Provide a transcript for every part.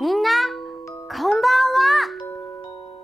みんなこんばんは。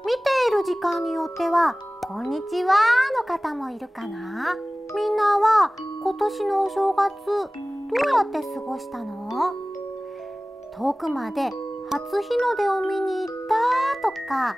見ている時間によってはこんにちは。の方もいるかなみんなは今年のお正月どうやって過ごしたの？遠くまで初日の出を見に行ったとか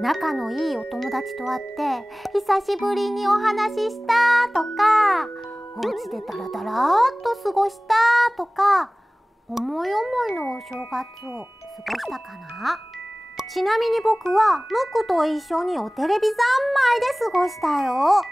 仲のいいお友達と会って久しぶりにお話ししたとかお家でダラダラっと過ごしたとか思い思いのお正月を過ごしたかな？ちなみに僕はムックと一緒におテレビ三昧で過ごしたよ。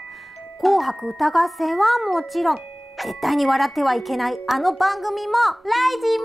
紅白歌合戦はもちろん絶対に笑ってはいけないあの番組もライジ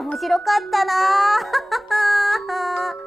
ンも面白かったな。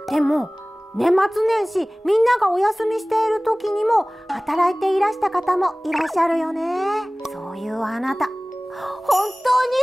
でも年末年始みんながお休みしている時にも働いていらした方もいらっしゃるよね。そういうあなた本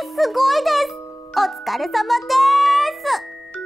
当にすごいです。お疲れ様で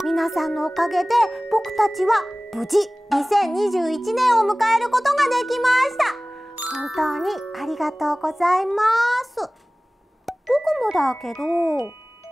す。皆さんのおかげで僕たちは無事2021年を迎えることができました。本当にありがとうございます。僕もだけど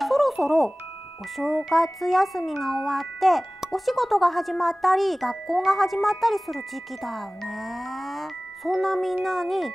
そろそろお正月休みが終わってお仕事が始まったり学校が始まったりする時期だよね。そんなみんなに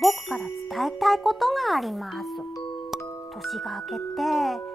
僕から伝えたいことがあります。年が明けて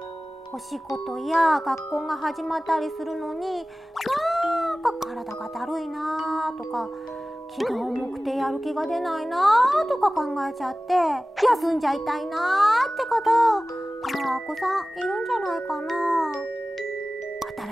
お仕事や学校が始まったりするのになんか体がだるいなとか気が重くてやる気が出ないなとか考えちゃって休んじゃいたいなって方たくさんいるんじゃないかな。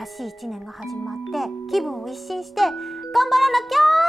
新しい1年が始まって気分を一新して頑張らなきゃ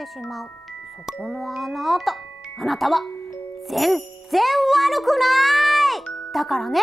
ってしまうそこのあなたあなたは全然悪くない。だからね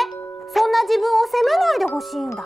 そんな自分を責めないでほしいんだ。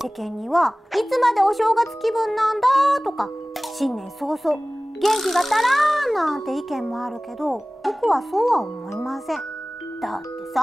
世間にはいつまでお正月気分なんだとか新年早々元気が足らんなんて意見もあるけど僕はそうは思いませんだ。ってさ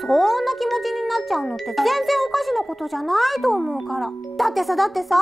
そんな気持ちになっちゃうのって全然おかしなことじゃないと思うから。だってさだってさ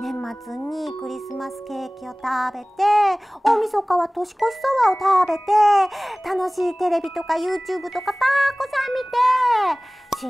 年末にクリスマスケーキを食べて大晦日は年越しそばを食べて楽しいテレビとか YouTube とかたくさ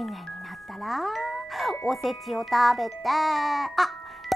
ん見て新年になったらおせちを食べてあ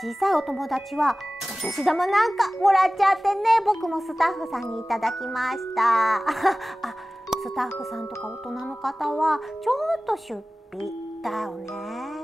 小さいお友達はお年玉なんかもらっちゃってね僕もスタッフさんにいただきました。あスタッフさんとか大人の方はちょっと出費だよね。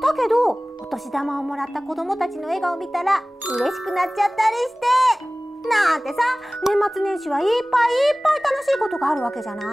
だけどお年玉をもらった子供たちの笑顔見たら嬉しくなっちゃったりしてなんてさ年末年始はいっぱいいっぱい楽しいことがあるわけじゃない。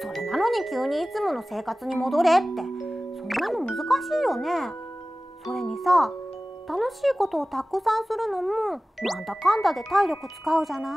それなのに急にいつもの生活に戻れって。そんなの難しいよね。それにさ楽しいことをたくさんするのもなんだかんだで体力使うじゃない？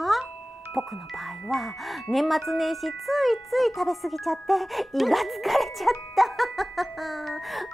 僕の場合は年末年始ついつい食べ過ぎちゃって胃が疲れちゃった。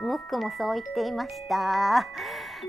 ムックもそう言っていました。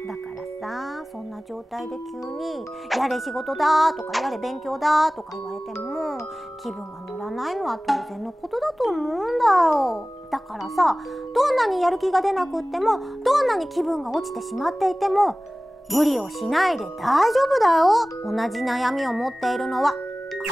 だからさそんな状態で急に「やれ仕事だ」とか「やれ勉強だ」とか言われても気分が乗らないのは当然のことだと思うんだよ。だからさどんなにやる気が出なくってもどんなに気分が落ちてしまっていても無理をしないで大丈夫だよ。同じ悩みを持っているのは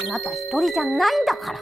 あなた一人じゃないんだから。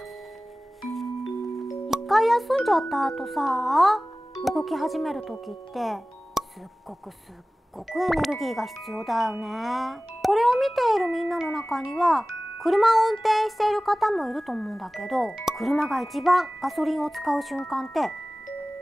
一回休んじゃった後さ動き始める時ってすっごくすっごくエネルギーが必要だよね。これを見ているみんなの中には車を運転している方もいると思うんだけど車が一番ガソリンを使う瞬間って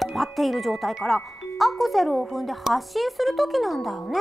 止まっている状態からアクセルを踏んで発進する時なんだよね。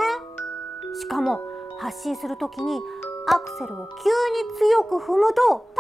しかも発進する時にアクセルを急に強く踏むと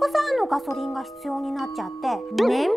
たくさんのガソリンが必要になっちゃって燃費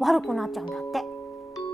が悪くなっちゃうんだって。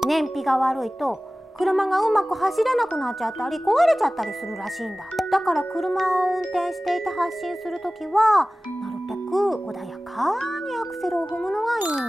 燃費が悪いと車がうまく走れなくなっちゃったり壊れちゃったりするらしいんだ。だから車を運転していて発進する時はなるべく穏やかにアクセルを踏むのがいいんだ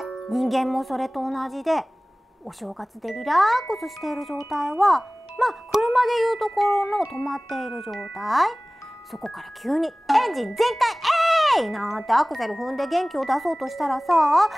って。人間もそれと同じでお正月でリラックスしている状態はまあ車でいうところの止まっている状態。そこから急にエンジン全開えい！なんてアクセル踏んで元気を出そうとしたらさ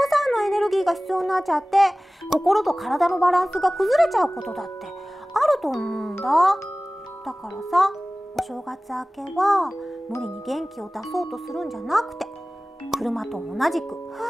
くさんのエネルギーが必要になっちゃって心と体のバランスが崩れちゃうことだってあると思うんだ。だからさお正月明けは無理に元気を出そうとするんじゃなくて車と同じく「は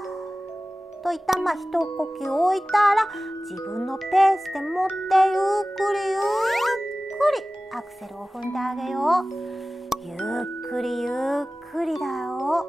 あ」といったまあ一呼吸置いたら自分のペースで持ってゆっくりゆっくりアクセルを踏んであげよう。ゆっくりゆっくりだよ。も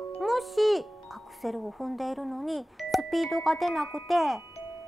しクセルを踏んでいるのにスピードが出なくて、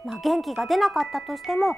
まあ、元気が出なかったとしても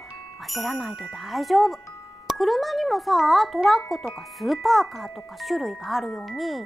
焦らないで大丈夫。車にもさトラックとかスーパーカーとか種類があるようにみんな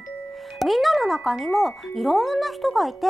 の中にもいろんな人がいて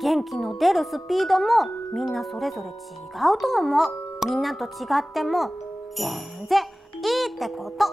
元気の出るスピードもみんなそれぞれ違うと思う。みんなと違っても全然いいってこと。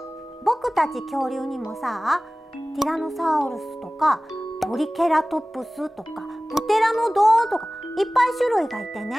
僕たち恐竜にもさティラノサウルスとかトリケラトプスとかプテラノドンとかいっぱい種類がいてね。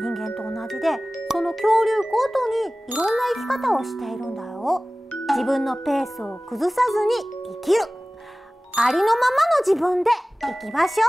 人間と同じでその恐竜ごとにいろんな生き方をしているんだよ。自分のペースを崩さずに生きる。ありのままの自分で生きましょ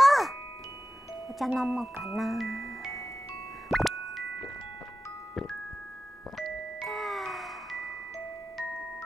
う。お茶飲もうかな。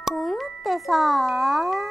冬ってさ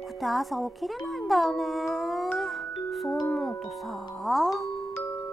くて朝起きれないんだよね。そう思うとさ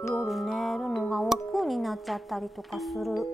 夜寝るのが億劫になっちゃったりとかする。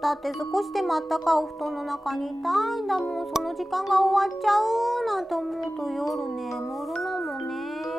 だって少しでもあったかいお布団の中にいたいんだもん。その時間が終わっちゃうなんて思うと夜眠るのもね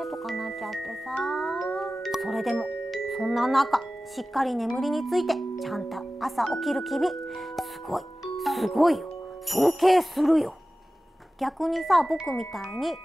とかなっちゃってさ。それでもそんな中しっかり眠りについてちゃんと朝起きる君すごいすごいよ。尊敬するよ。逆にさ僕みたいに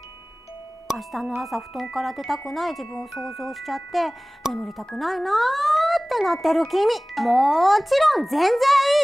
明日の朝布団から出たくない自分を想像しちゃって眠りたくないなーってなってる君もちろん全然い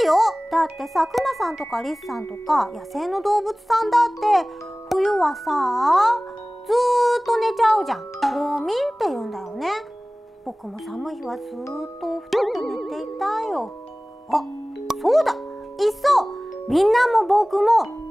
いよ。だってさクマさんとかリスさんとか野生の動物さんだって冬はさずーっと寝ちゃうじゃん。冬眠って言うんだよね。僕も寒い日はずーっとお布団で寝ていたよ。あそうだ。いっそみんなも僕も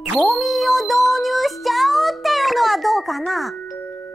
冬眠を導入しちゃうっていうのはどうかな？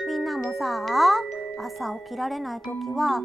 みんなもさ朝起きられない時は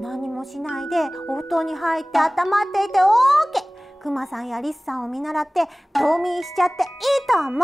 何もしないでお布団に入って温まっていて OK クマさんやリスさんを見習って冬眠しちゃっていいと思う。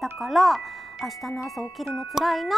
だから明日の朝起きるのつらいな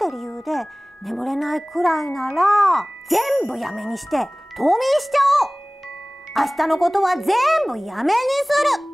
ーって理由で眠れないくらいなら全部やめにして冬眠しちゃおう。明日のことは全部やめにする。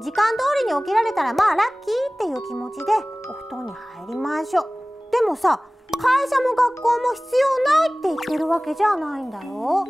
時間通りに起きられたらまあラッキーっていう気持ちでお布団に入りましょう。でもさ会社も学校も必要ないって言ってるわけじゃないんだよ。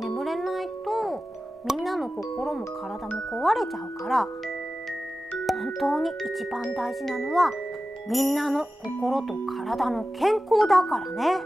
眠れないとみんなの心も体も壊れちゃうから本当に一番大事なのはみんなの心と体の健康だからね。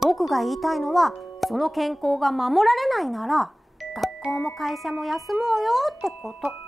僕が言いたいのはその健康が守られないなら学校も会社も休もうよってこと。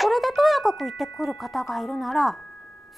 それでとやかく言ってくる方がいるなら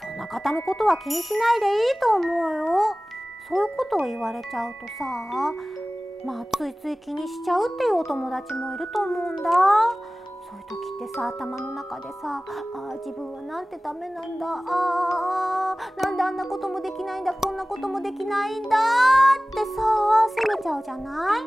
そんな方のことは気にしないでいいと思うよ。そういうことを言われちゃうとさまあついつい気にしちゃうっていうお友達もいると思うんだ。そういう時ってさ頭の中でさあ自分はなんてダメなんだ。あーなんであんなこともできないんだ。こんなこともできないんだ。ってさ責めちゃうじゃない？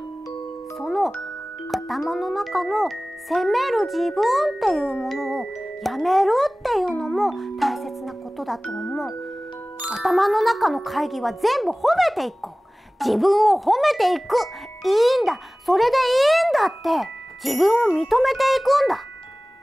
その頭の中の責める自分っていうものをやめるっていうのも大切なことだと思う。頭の中の会議は全部褒めていこう。自分を褒めていく。いいんだ。それでいいんだって。自分を認めていくんだ。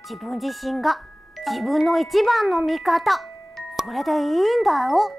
自分自身が自分の一番の味方。それでいいんだよ。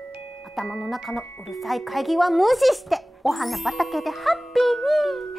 頭の中のうるさい会議は無視して。お花畑でハッピ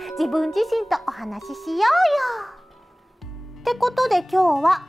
ーに。自分自身とお話ししようよ。ってことで今日は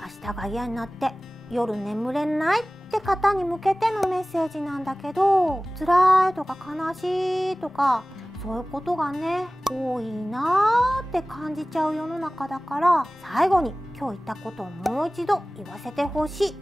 明日が嫌になって夜眠れないって方に向けてのメッセージなんだけど辛いとか悲しいとかそういうことがね多いなーって感じちゃう世の中だから最後に今日言ったことをもう一度言わせてほしい。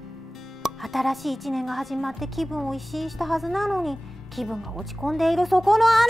新しい一年が始まって気分を一新したはずなのに気分が落ち込んでいるそこのあな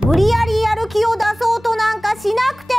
た。無理やりやる気を出そうとなんかしなくて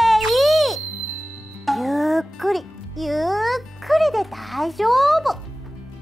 いい。ゆっくりゆっくりで大丈夫。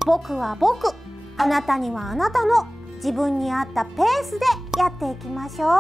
僕は僕あなたにはあなたの自分に合ったペースでやっていきましょ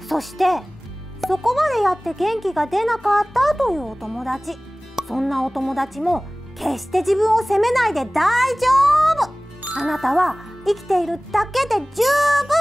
う。そしてそこまでやって元気が出なかったというお友達。そんなお友達も決して自分を責めないで大丈夫。あなたは生きているだけで十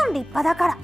分立派だから。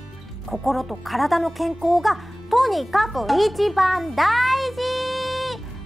心と体の健康がとにかく一番大事。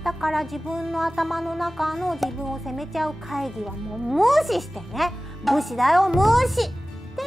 だから自分の頭の中の自分を責めちゃう会議はもう無視してね。無視だよ無視。で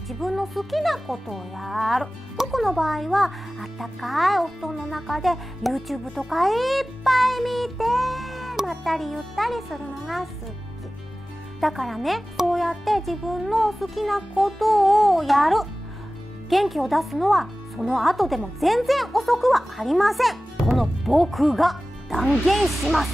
自分の好きなことをやる。僕の場合はあったかいお布団の中で YouTube とかいっぱい見てまったりゆったりするのが好き。だからねそうやって自分の好きなことをやる。元気を出すのはその後でも全然遅くはありません。この僕が。断言します。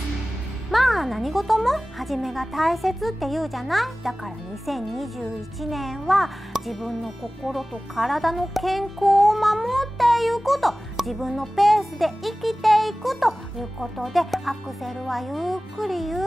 まあ何事も初めが大切って言うじゃない？だから2021年は自分の心と体の健康を守っていくと。自分のペースで生きていくということでアクセルはゆっくりゆっ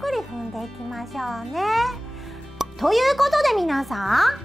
くり踏んでいきましょうね。ということで皆さん。あ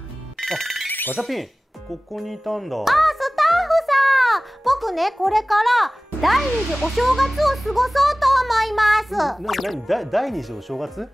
ガチャピンここにいたんだ。スタッフさん。僕ねこれから第二次お正月を過ごそうと思います。ななに？だ第二次お正月？そう。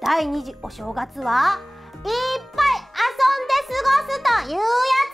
第二次お正月はいっぱい遊んで過ごすというや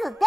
つです。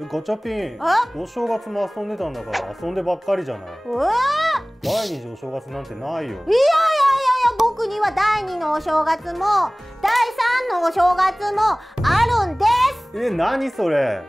えガチャピン。え？お正月も遊んでたんだから遊んでばっかりじゃない？第二次お正月なんてないよ。いやいやいやいや僕には第2のお正月も第3のお正月もあるんです。え何それ？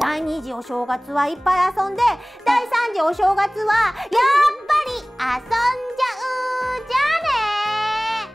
第2次お正月はいっぱい遊んで第3次お正月はやっぱり遊んじゃうじゃあね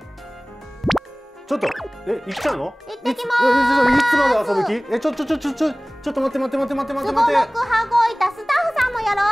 ちょっとえ行っちゃうの？行ってきまいつえいつまで遊ぶ気？えちょちょちょちょちょちょっと待って待って待って待って待すごろくって。待って。羽子板スタッフさんもやろう。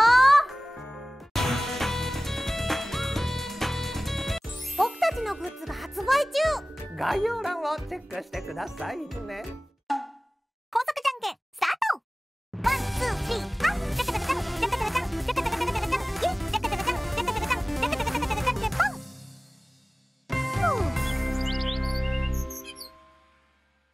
僕たちのグッズが発売中。概要欄をチェックしてくださいね